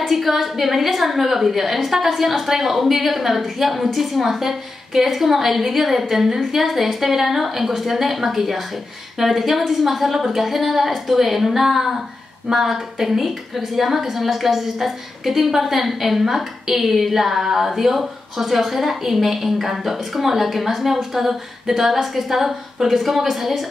Hola chicos, bienvenidos a un nuevo vídeo. En esta ocasión os traigo un vídeo que me apetecía muchísimo hacer, que es como el vídeo de tendencias de este verano en cuestión de maquillaje. Me apetecía muchísimo hacerlo porque hace nada estuve en una MAC Technique, creo que se llama, que son las clases estas que te imparten en MAC y la dio José Ojeda y me encantó. Es como la que más me ha gustado de todas las que he estado porque es como que sales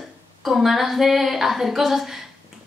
con ganas de hacer cosas.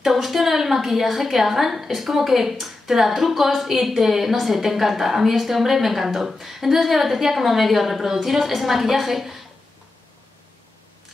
Te guste o no el maquillaje que hagan, es como que te da trucos y te, no sé, te encanta. A mí este hombre me encantó. Entonces me apetecía como medio reproduciros ese maquillaje.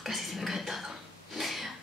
Casi se me cae todo.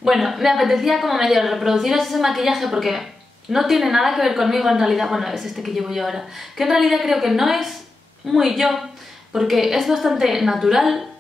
Bueno, me apetecía como medio reproduciros ese maquillaje porque no tiene nada que ver conmigo en realidad. Bueno, es este que llevo yo ahora. Que en realidad creo que no es muy yo, porque es bastante natural,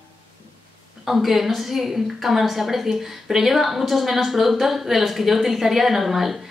aunque no sé si en cámara se aprecie, pero lleva muchos menos productos de los que yo utilizaría de normal.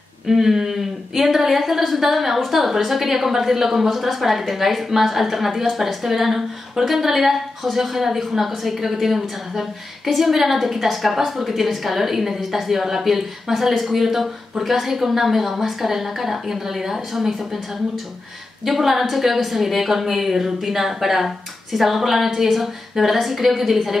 Mm, y en realidad el resultado me ha gustado, por eso quería compartirlo con vosotras para que tengáis más alternativas para este verano, porque en realidad José Ojeda dijo una cosa y creo que tiene mucha razón, que si en verano te quitas capas porque tienes calor y necesitas llevar la piel más al descubierto, porque vas a ir con una mega máscara en la cara? Y en realidad eso me hizo pensar mucho. Yo por la noche creo que seguiré con mi rutina para, si salgo por la noche y eso, de verdad sí creo que utilizaré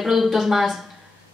productos más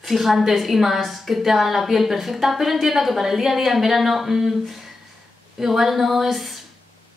fijantes y más que te hagan la piel perfecta, pero entiendo que para el día a día en verano mmm, igual no es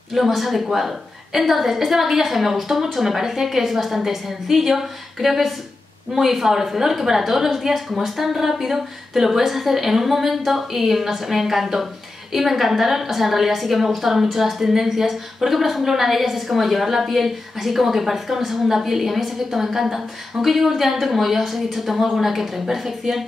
lo más adecuado. Entonces, este maquillaje me gustó mucho, me parece que es bastante sencillo, creo que es muy favorecedor, que para todos los días, como es tan rápido, te lo puedes hacer en un momento y no sé, me encantó. Y me encantaron, o sea, en realidad sí que me gustaron mucho las tendencias, porque por ejemplo una de ellas es como llevar la piel así como que parezca una segunda piel y a mí ese efecto me encanta. Aunque yo últimamente, como ya os he dicho, tengo alguna que otra imperfección,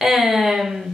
eh,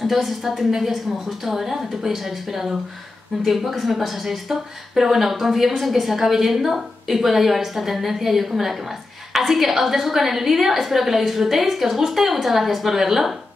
entonces esta tendencia es como justo ahora, no te podías haber esperado un tiempo que se me pasase esto, pero bueno, confiemos en que se acabe yendo y pueda llevar esta tendencia yo como la que más. Así que os dejo con el vídeo, espero que lo disfrutéis, que os guste y muchas gracias por verlo.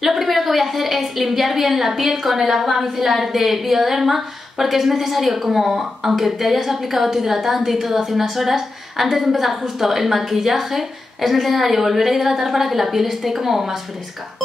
Lo primero que voy a hacer es limpiar bien la piel con el agua micelar de Bioderma porque es necesario como, aunque te hayas aplicado tu hidratante y todo hace unas horas, antes de empezar justo el maquillaje, es necesario volver a hidratar para que la piel esté como más fresca.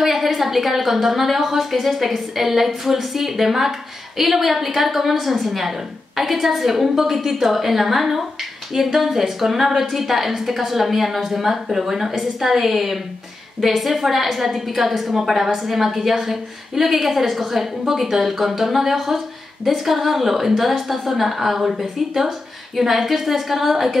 Es aplicar el contorno de ojos, que es este, que es el Lightful Sea de MAC, y lo voy a aplicar como nos enseñaron. Hay que echarse un poquitito en la mano y entonces con una brochita, en este caso la mía no es de MAC, pero bueno, es esta de, de Sephora, es la típica que es como para base de maquillaje, y lo que hay que hacer es coger un poquito del contorno de ojos, descargarlo en toda esta zona a golpecitos, y una vez que esté descargado hay que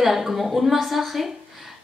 dar como un masaje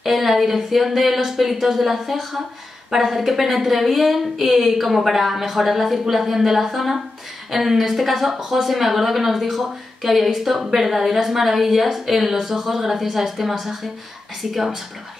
en la dirección de los pelitos de la ceja para hacer que penetre bien y como para mejorar la circulación de la zona. En este caso, José me acuerdo que nos dijo que había visto verdaderas maravillas en los ojos gracias a este masaje, así que vamos a probarlo.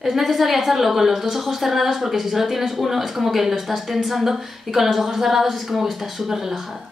Es necesario hacerlo con los dos ojos cerrados porque si solo tienes uno es como que lo estás tensando y con los ojos cerrados es como que estás súper relajada.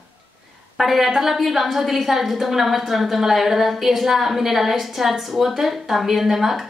Para hidratar la piel vamos a utilizar, yo tengo una muestra, no tengo la de verdad, y es la Mineralize Charge Water, también de MAC,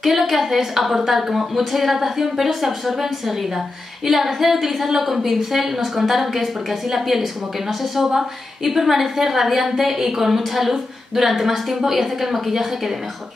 que lo que hace es aportar como mucha hidratación pero se absorbe enseguida. Y la gracia de utilizarlo con pincel nos contaron que es porque así la piel es como que no se soba y permanece radiante y con mucha luz durante más tiempo y hace que el maquillaje quede mejor.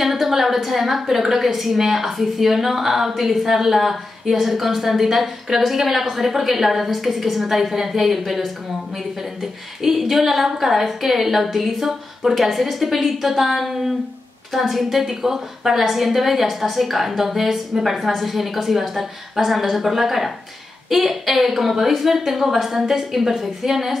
De MAC, pero creo que si me aficiono a utilizarla y a ser constante y tal, creo que sí que me la cogeré porque la verdad es que sí que se nota diferencia y el pelo es como muy diferente. Y yo la lavo cada vez que la utilizo porque al ser este pelito tan tan sintético, para la siguiente vez ya está seca, entonces me parece más higiénico si va a estar pasándose por la cara. Y eh, como podéis ver tengo bastantes imperfecciones,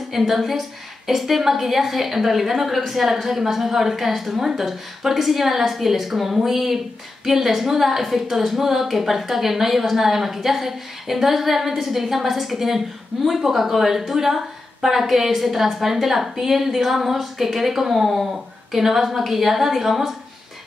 entonces este maquillaje en realidad no creo que sea la cosa que más me favorezca en estos momentos, porque se llevan las pieles como muy piel desnuda, efecto desnudo, que parezca que no llevas nada de maquillaje, entonces realmente se utilizan bases que tienen muy poca cobertura, para que se transparente la piel, digamos, que quede como que no vas maquillada, digamos.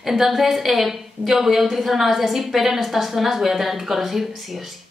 Entonces eh, yo voy a utilizar una base así, pero en estas zonas voy a tener que corregir sí o sí.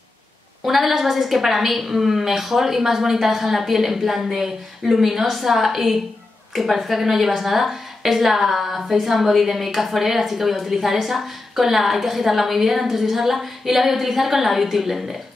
Una de las bases que para mí mejor y más bonita dejan la piel en plan de luminosa y que parezca que no llevas nada es la Face and Body de Make Up Forever, así que voy a utilizar esa. Con la, hay que agitarla muy bien antes de usarla y la voy a utilizar con la Beauty Blender.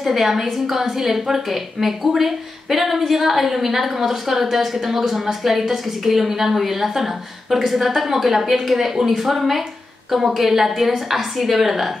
Este de Amazing Concealer porque me cubre, pero no me llega a iluminar como otros correctores que tengo que son más claritos que sí que iluminan muy bien la zona. Porque se trata como que la piel quede uniforme, como que la tienes así de verdad.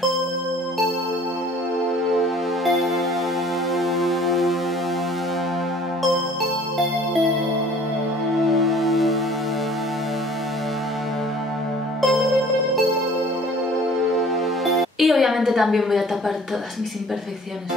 También voy a tapar todas mis imperfecciones.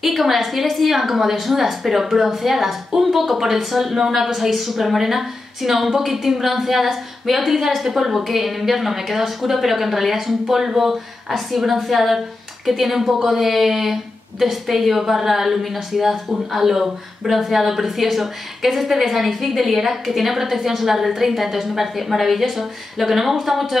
Y como las pieles se llevan como desnudas pero bronceadas un poco por el sol, no una cosa ahí súper morena, sino un poquitín bronceadas, voy a utilizar este polvo que en invierno me queda oscuro pero que en realidad es un polvo así bronceador que tiene un poco de destello barra luminosidad, un halo bronceado precioso, que es este de Sanific de Liera, que tiene protección solar del 30, entonces me parece maravilloso. Lo que no me gusta mucho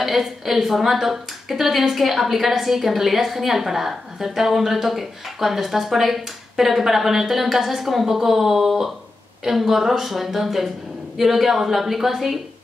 es el formato, que te lo tienes que aplicar así, que en realidad es genial para hacerte algún retoque cuando estás por ahí, pero que para ponértelo en casa es como un poco engorroso, entonces yo lo que hago es lo aplico así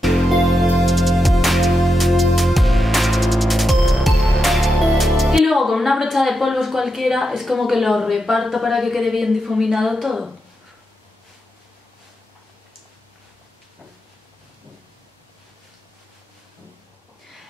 Y luego con una brocha de polvos cualquiera es como que lo reparto para que quede bien difuminado todo.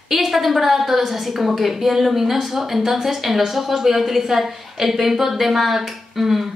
Y esta temporada todo es así como que bien luminoso, entonces en los ojos voy a utilizar el Paint Pot de MAC, mmm,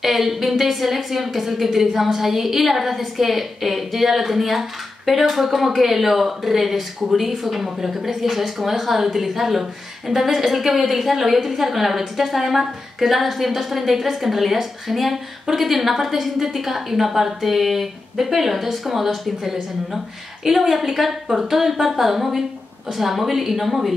el Vintage Selection, que es el que utilizamos allí, y la verdad es que eh, yo ya lo tenía, pero fue como que lo redescubrí, fue como, pero qué precioso es, como he dejado de utilizarlo. Entonces es el que voy a utilizar, lo voy a utilizar con la brochita esta de MAC, que es la 233, que en realidad es genial, porque tiene una parte sintética y una parte de pelo, entonces es como dos pinceles en uno. Y lo voy a aplicar por todo el párpado móvil, o sea, móvil y no móvil,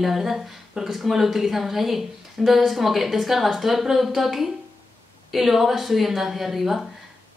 la verdad, porque es como lo utilizamos allí. Entonces es como que descargas todo el producto aquí y luego vas subiendo hacia arriba.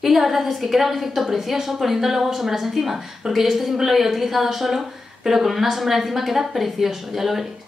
Y la verdad es que queda un efecto precioso poniendo luego sombras encima, porque yo este siempre lo había utilizado solo, pero con una sombra encima queda precioso, ya lo veréis.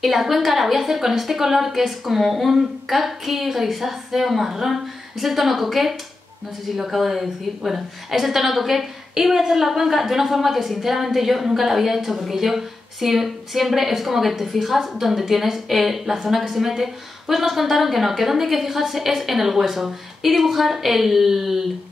Y la cuenca la voy a hacer con este color que es como un kaki grisáceo marrón. Es el tono coquette, no sé si lo acabo de decir, bueno, es el tono coquette. Y voy a hacer la cuenca de una forma que sinceramente yo nunca la había hecho, porque yo siempre es como que te fijas donde tienes eh, la zona que se mete, pues nos contaron que no, que donde hay que fijarse es en el hueso y dibujar el...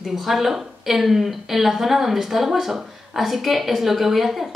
dibujarlo en, en la zona donde está el hueso. Así que es lo que voy a hacer.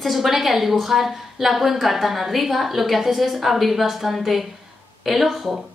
Se supone que al dibujar la cuenca tan arriba lo que haces es abrir bastante el ojo.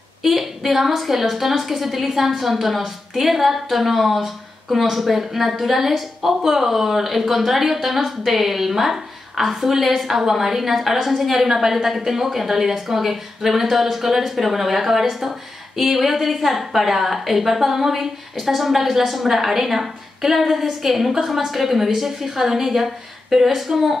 Y digamos que los tonos que se utilizan son tonos tierra, tonos como supernaturales o por el contrario tonos del mar, azules, aguamarinas. Ahora os enseñaré una paleta que tengo que en realidad es como que reúne todos los colores, pero bueno, voy a acabar esto. Y voy a utilizar para el párpado móvil esta sombra que es la sombra arena, que la verdad es que nunca jamás creo que me hubiese fijado en ella, pero es como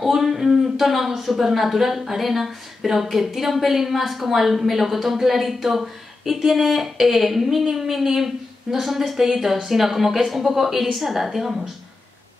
un tono supernatural, arena, pero que tira un pelín más como al melocotón clarito y tiene eh, mini, mini, no son destellitos, sino como que es un poco irisada, digamos.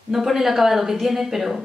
No pone el acabado que tiene, pero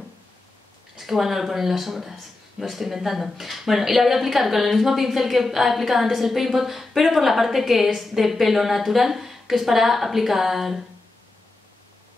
es que igual no lo ponen las sombras. Lo estoy inventando. Bueno, y la voy a aplicar con el mismo pincel que he aplicado antes el Paint Pot, pero por la parte que es de pelo natural, que es para aplicar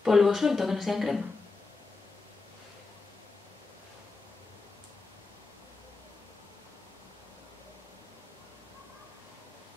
polvo suelto, que no sea en crema.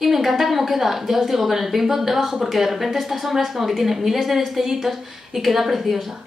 Y me encanta cómo queda, ya os digo, con el paint pot debajo porque de repente esta sombra es como que tiene miles de destellitos y queda preciosa.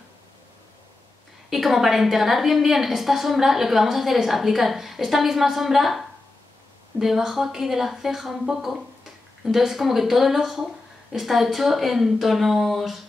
Y como para integrar bien bien esta sombra, lo que vamos a hacer es aplicar esta misma sombra debajo aquí de la ceja un poco. Entonces como que todo el ojo está hecho en tonos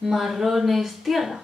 marrones tierra.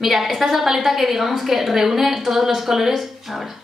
Mirad, esta es la paleta que digamos que reúne todos los colores... Ahora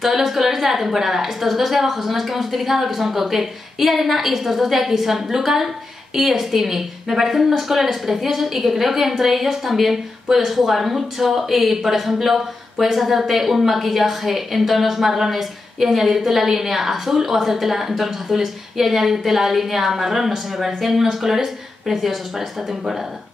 todos los colores de la temporada. Estos dos de abajo son los que hemos utilizado, que son Coquette y Arena, y estos dos de aquí son Blue Calm y Steamy. Me parecen unos colores preciosos y que creo que entre ellos también puedes jugar mucho y, por ejemplo, puedes hacerte un maquillaje en tonos marrones y añadirte la línea azul o hacértela en tonos azules y añadirte la línea marrón. No sé, me parecen unos colores preciosos para esta temporada.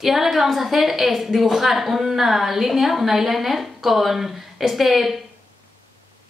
Y ahora lo que vamos a hacer es dibujar una línea, un eyeliner, con este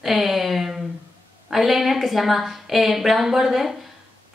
eh, eyeliner que se llama eh, Brown Border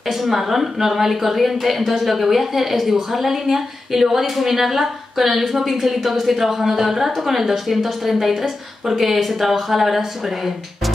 es un marrón normal y corriente, entonces lo que voy a hacer es dibujar la línea y luego difuminarla con el mismo pincelito que estoy trabajando todo el rato, con el 233, porque se trabaja la verdad súper bien.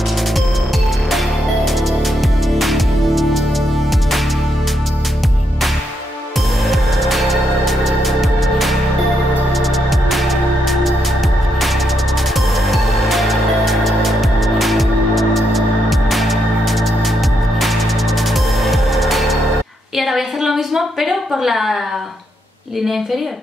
Línea inferior.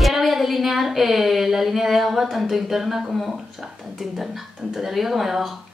Y ahora voy a delinear eh, la línea de agua tanto interna como... o sea, tanto interna, tanto de arriba como de abajo.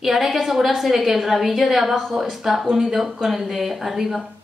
Y ahora hay que asegurarse de que el rabillo de abajo está unido con el de arriba.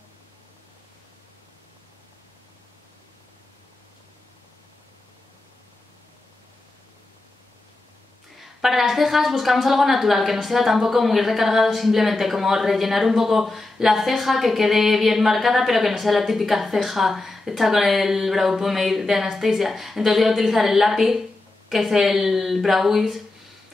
Para las cejas buscamos algo natural, que no sea tampoco muy recargado, simplemente como rellenar un poco la ceja, que quede bien marcada, pero que no sea la típica ceja hecha con el Brow Pomade de Anastasia. Entonces voy a utilizar el lápiz, que es el Brow Wiz,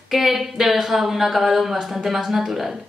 que dejar un acabado bastante más natural.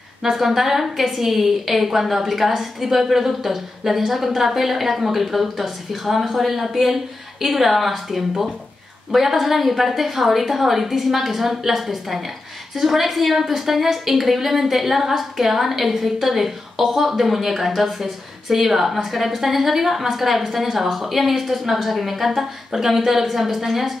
Nos contaron que si eh, cuando aplicabas este tipo de productos lo hacías al contrapelo era como que el producto se fijaba mejor en la piel y duraba más tiempo. Voy a pasar a mi parte favorita, favoritísima, que son las pestañas. Se supone que se llevan pestañas increíblemente largas que hagan el efecto de ojo de muñeca. Entonces se lleva máscara de pestañas arriba, máscara de pestañas abajo. Y a mí esto es una cosa que me encanta porque a mí todo lo que sean pestañas,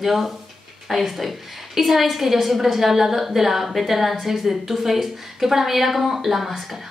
yo ahí estoy. Y sabéis que yo siempre os he hablado de la Better Than Sex de Too Faced, que para mí era como la máscara.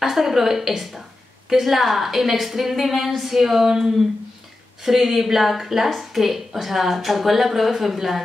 Hasta que probé esta, que es la In Extreme Dimension 3D Black Lash, que, o sea, tal cual la probé fue en plan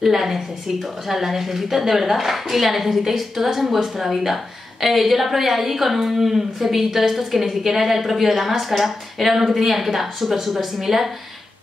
la necesito, o sea, la necesito de verdad y la necesitáis todas en vuestra vida. Eh, yo la probé allí con un cepillito de estos que ni siquiera era el propio de la máscara, era uno que tenían que era súper súper similar,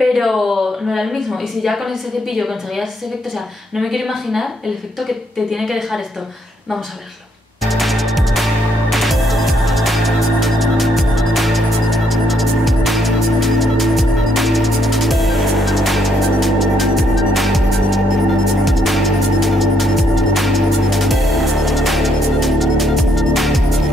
pero no era el mismo. Y si ya con ese cepillo conseguías ese efecto, o sea, no me quiero imaginar el efecto que te tiene que dejar esto. Vamos a verlo.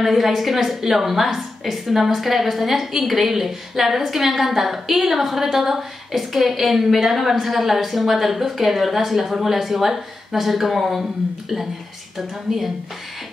No me digáis que no es lo más. Es una máscara de pestañas increíble. La verdad es que me ha encantado. Y lo mejor de todo es que en verano van a sacar la versión waterproof, que de verdad si la fórmula es igual, va a ser como... Mm, la necesito también.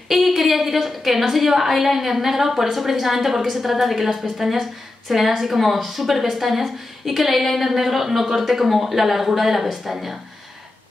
Y quería deciros que no se lleva eyeliner negro, por eso precisamente porque se trata de que las pestañas se ven así como súper pestañas y que el eyeliner negro no corte como la largura de la pestaña.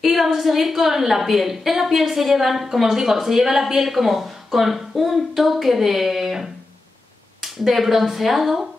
Y vamos a seguir con la piel. En la piel se llevan, como os digo, se lleva la piel como con un toque de, de bronceado,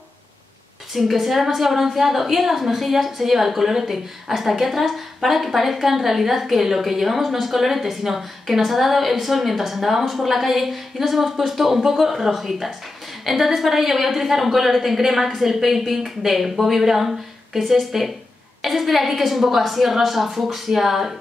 sin que sea demasiado bronceado, y en las mejillas se lleva el colorete hasta aquí atrás para que parezca en realidad que lo que llevamos no es colorete, sino que nos ha dado el sol mientras andábamos por la calle y nos hemos puesto un poco rojitas. Entonces para ello voy a utilizar un colorete en crema, que es el Pale Pink de Bobbi Brown, que es este, Es este de aquí que es un poco así rosa, fucsia,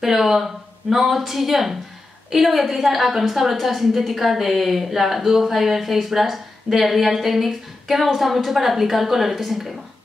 pero no chillón. Y lo voy a utilizar ah, con esta brocha sintética de la Duo Fiber Face Brush de Real Techniques que me gusta mucho para aplicar coloretes en crema.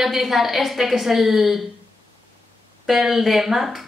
Voy a utilizar este que es el Pearl de MAC,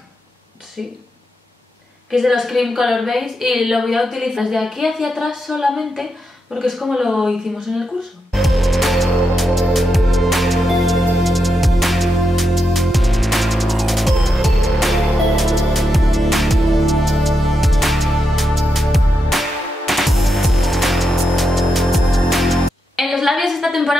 sí, que es de los Cream Color Base y lo voy a utilizar desde aquí hacia atrás solamente porque es como lo hicimos en el curso.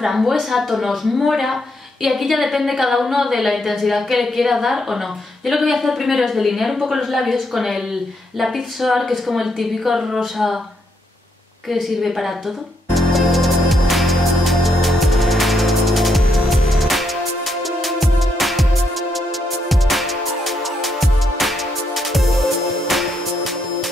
Frambuesa, tonos mora y aquí ya depende cada uno de la intensidad que le quiera dar o no. Yo lo que voy a hacer primero es delinear un poco los labios con el lápiz Soar, que es como el típico rosa que sirve para todo.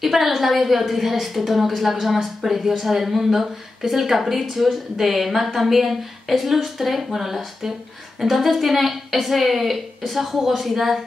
Y para los labios voy a utilizar este tono que es la cosa más preciosa del mundo, que es el Capricious de MAC también. Es lustre, bueno, lastre. Entonces tiene ese, esa jugosidad,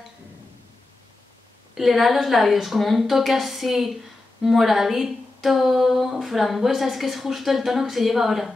le da a los labios como un toque así moradito, frambuesa, es que es justo el tono que se lleva ahora.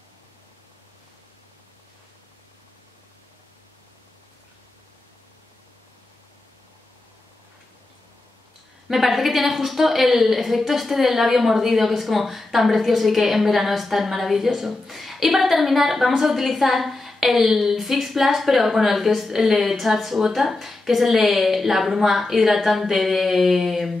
Me parece que tiene justo el efecto este del labio mordido, que es como tan precioso y que en verano es tan maravilloso. Y para terminar vamos a utilizar el Fix Plus, pero bueno, el que es el de Charge Water, que es el de la bruma hidratante de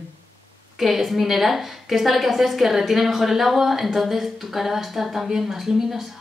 que es mineral, que esta lo que hace es que retiene mejor el agua, entonces tu cara va a estar también más luminosa.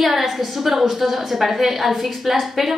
Y la verdad es que es súper gustoso, se parece al Fix Plus, pero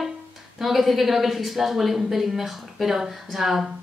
tengo que decir que creo que el Fix Plus huele un pelín mejor. Pero, o sea,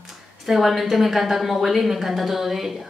igualmente me encanta cómo huele y me encanta todo de ella.